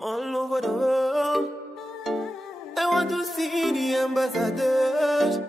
all over the world. I want to see the ambassadors.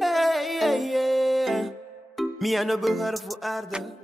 Hey, hey, yeah. Me aan de burger voor aarde.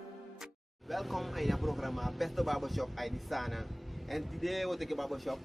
Welkom in het programma Beste Barbershop in Sana. En today wat ik barbershop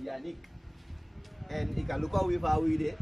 Yannick. En ik ga lukken weer van wie dit.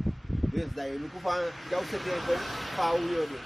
Dus dat je lukken van jouw secreto van wie dit.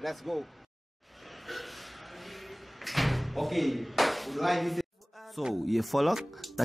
Let's go. Okay. we Zo, je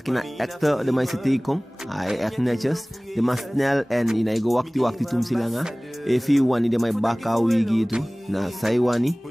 je naar actor de mensen tegenkomt. Hij echt netjes. De maar snel en in eigen wakti wakti tum silanga. Even wani de mij baka wigi toe. Na sai wani.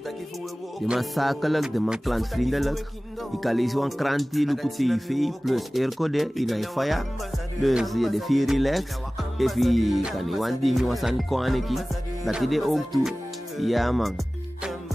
De man zakelijk, de man klantvriendelijk. Ik kan lezen een krantie, luku tv, plus aircode in een fire. Dus je de vier relax. Even kan je wan ding was aan kwaneki. Dat de ook toe. Ja man.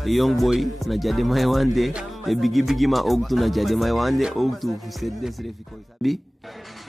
De young boy, na jadi mai wande. De bigi bigi ma toe, na jadi mai wande ook toe. Fuset des refi ko sabi.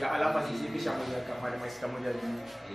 Ya alama sisi bisha moja kama mais kamoja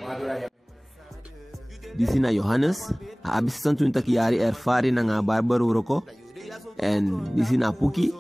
wadura ya Di sina Johannes, a abis 20 jari ervaring na nga barber uroko. En di sina Puki,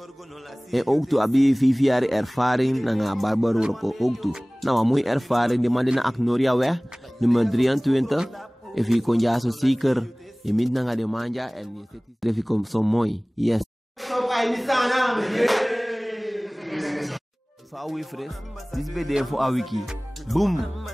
ook toe abi 5 jaar ervaring na nga barber uroko ook toe. Nou, wat mooie ervaring, die man die na Agnoria weg, nummer 23. En vi kon ja zo zeker, je mint na nga de manja en zit hier kom zo mooi. Yes. So I wait for this. This video for our wiki. Boom.